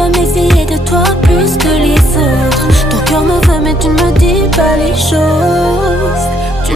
je dois m'essayer de toi plus que les autres. Ton cœur me veut mais tu ne me dis pas les choses.